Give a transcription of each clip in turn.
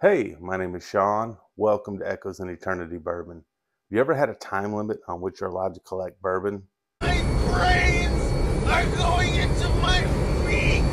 Hey, my name is Sean. Welcome to Echoes in Eternity Bourbon. Have you ever had a time limit on which you're allowed to collect bourbon? My brains are going into my feet.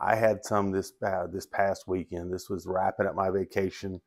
I had some this uh, this past weekend. This was wrapping up my vacation.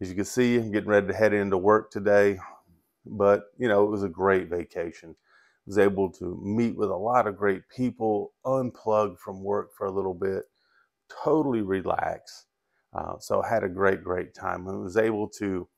As you can see, I'm getting ready to head into work today, but you know it was a great vacation. I was able to meet with a lot of great people, unplug from work for a little bit, totally relax. Uh, so I had a great, great time. I was able to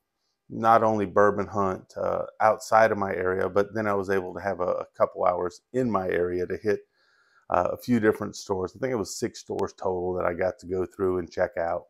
not only bourbon hunt uh, outside of my area, but then I was able to have a, a couple hours in my area to hit uh, a few different stores. I think it was six stores total that I got to go through and check out.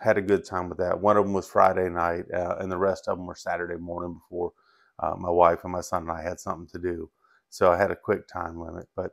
Had a good time with that. One of them was Friday night, uh, and the rest of them were Saturday morning before uh, my wife and my son and I had something to do. So I had a quick time limit. But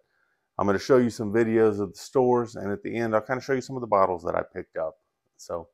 I'm going to show you some videos of the stores, and at the end, I'll kind of show you some of the bottles that I picked up. So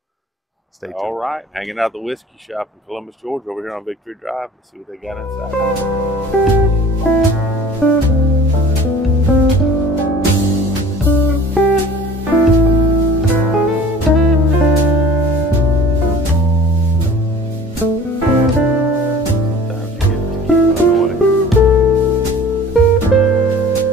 stay tuned. All right, hanging out the whiskey shop in Columbus, Georgia, over here on Victory Drive. Let's see what they got inside.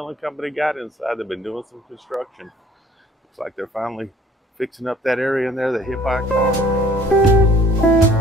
Filling company got inside. They've been doing some construction. Looks like they're finally fixing up that area in there hit by a car.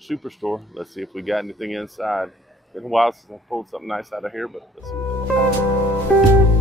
Superstore. Let's see if we got anything inside. Been a while since I pulled something nice out of here, but let's see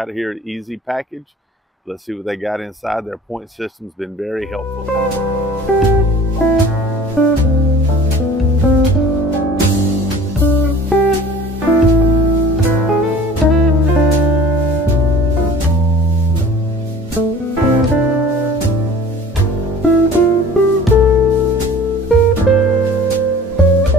out here at Easy Package. Let's see what they got inside. Their point system's been very helpful.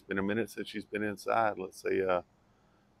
Mistress. Been a minute since she's been inside. Let's see uh,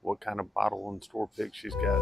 what kind of bottle and store pick she's got.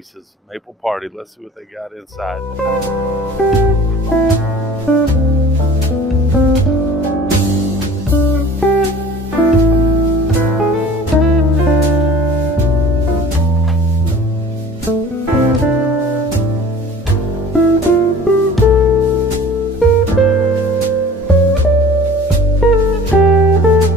Places, Maple Party. Let's see what they got inside.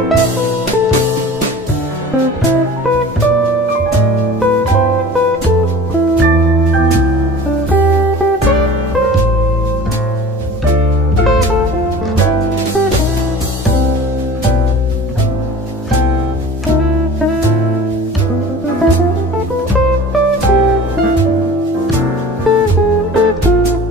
So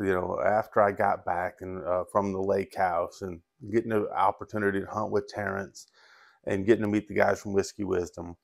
you know after I got back and uh, from the lake house and getting the opportunity to hunt with Terrence and getting to meet the guys from Whiskey Wisdom,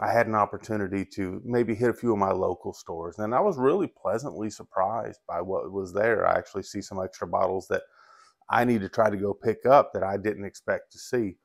I had an opportunity to maybe hit a few of my local stores, and I was really pleasantly surprised by what was there. I actually see some extra bottles that I need to try to go pick up that I didn't expect to see.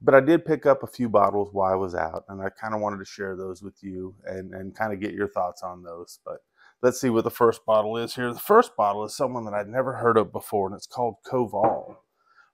But I did pick up a few bottles while I was out, and I kind of wanted to share those with you and, and kind of get your thoughts on those. But let's see what the first bottle is here. The first bottle is someone that I'd never heard of before, and it's called Koval.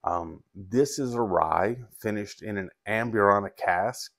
Um, this is a rye finished in an Amburana cask.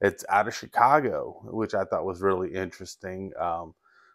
It's out of Chicago, which I thought was really interesting. Um,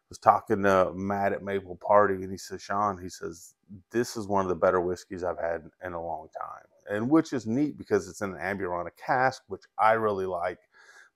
was talking to Matt at Maple Party, and he says, Sean, he says, this is one of the better whiskeys I've had in a long time. And which is neat because it's in an Amburana cask, which I really like,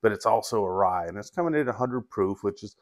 but it's also a rye. And it's coming in 100 proof, which is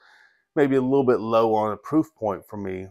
maybe a little bit low on a proof point for me.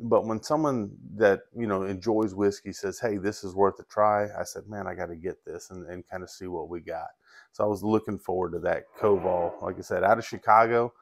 But when someone that, you know, enjoys whiskey says, hey, this is worth a try, I said, man, I got to get this and, and kind of see what we got. So I was looking forward to that Koval. Like I said, out of Chicago.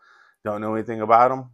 Don't know anything about them,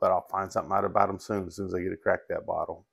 but I'll find something out about them soon, as soon as I get to crack that bottle.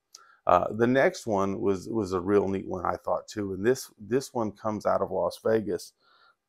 Uh, the next one was was a real neat one, I thought too, and this this one comes out of Las Vegas,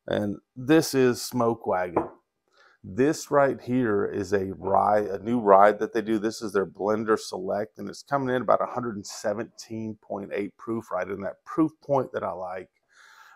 and this is Smoke Wagon. This right here is a rye, a new rye that they do. This is their Blender Select, and it's coming in about 117.8 proof, right in that proof point that I like.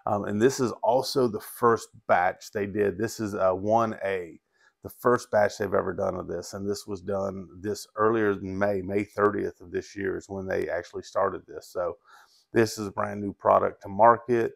Um, and this is also the first batch they did. This is a 1A. the first batch they've ever done of this, and this was done this earlier than May, May 30th of this year is when they actually started this. So this is a brand new product to market.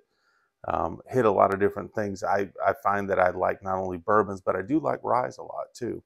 Um, hit a lot of different things. I, I find that I like not only bourbons, but I do like rye a lot too.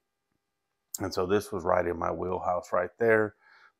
And so this was right in my wheelhouse right there.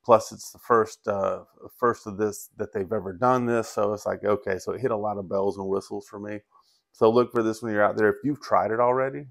Plus, it's the first uh, first of this that they've ever done this, so it's like okay, so it hit a lot of bells and whistles for me. So look for this when you're out there. If you've tried it already,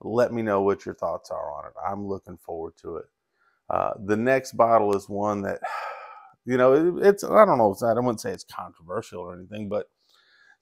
let me know what your thoughts are on it. I'm looking forward to it. Uh, the next bottle is one that, you know, it, it's I don't know, it's not, I wouldn't say it's controversial or anything, but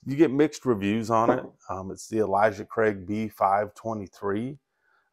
you get mixed reviews on it. Um, it's the Elijah Craig B523.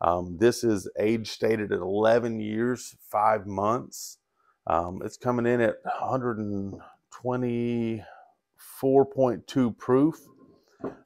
Um, this is age stated at 11 years, five months. Um, it's coming in at 124.2 proof.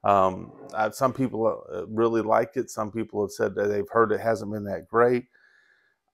Um, I, some people uh, really like it. Some people have said that they've heard it hasn't been that great.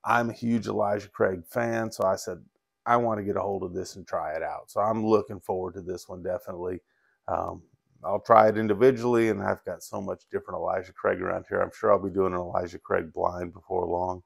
I'm a huge Elijah Craig fan, so I said I want to get a hold of this and try it out. So I'm looking forward to this one definitely. Um, I'll try it individually, and I've got so much different Elijah Craig around here. I'm sure I'll be doing an Elijah Craig blind before long.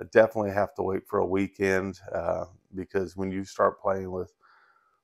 I definitely have to wait for a weekend uh, because when you start playing with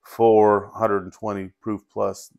420 proof plus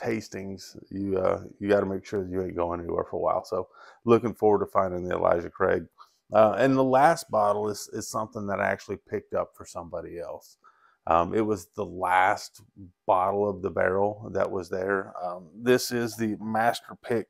tastings, you uh, you got to make sure that you ain't going anywhere for a while. So looking forward to finding the Elijah Craig. Uh, and the last bottle is, is something that I actually picked up for somebody else. Um, it was the last bottle of the barrel that was there. Um, this is the Master Pick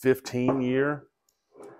15 year.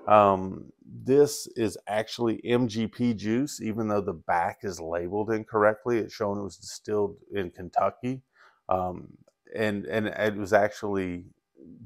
Um, this is actually MGP juice, even though the back is labeled incorrectly. It's shown it was distilled in Kentucky. Um, and, and it was actually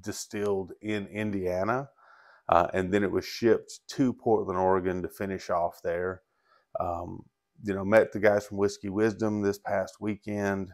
distilled in Indiana. Uh, and then it was shipped to Portland, Oregon to finish off there. Um, you know, met the guys from Whiskey Wisdom this past weekend,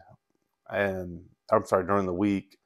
and I'm sorry, during the week,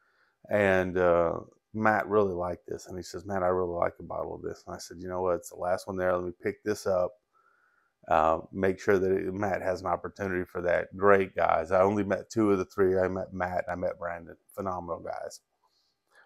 and uh, Matt really liked this, and he says, "Man, I really like a bottle of this." And I said, "You know what? It's the last one there. Let me pick this up. Uh, make sure that it, Matt has an opportunity for that. Great guys. I only met two of the three. I met Matt. I met Brandon. Phenomenal guys."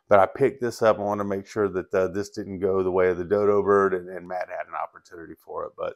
But I picked this up. I want to make sure that uh, this didn't go the way of the dodo bird, and, and Matt had an opportunity for it. But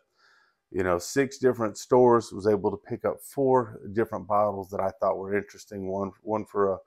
you know, six different stores. Was able to pick up four different bottles that I thought were interesting. One, one for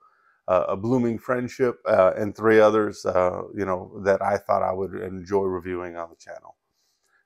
a, a blooming friendship, uh, and three others, uh, you know, that I thought I would enjoy reviewing on the channel.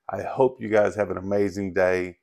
I hope you guys have an amazing day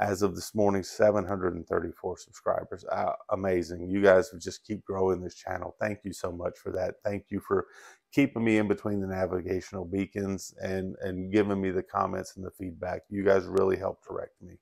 as of this morning 734 subscribers. Uh, amazing. You guys just keep growing this channel. Thank you so much for that. Thank you for keeping me in between the navigational beacons and and giving me the comments and the feedback. You guys really help direct me.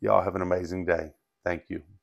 Y'all have an amazing day. Thank you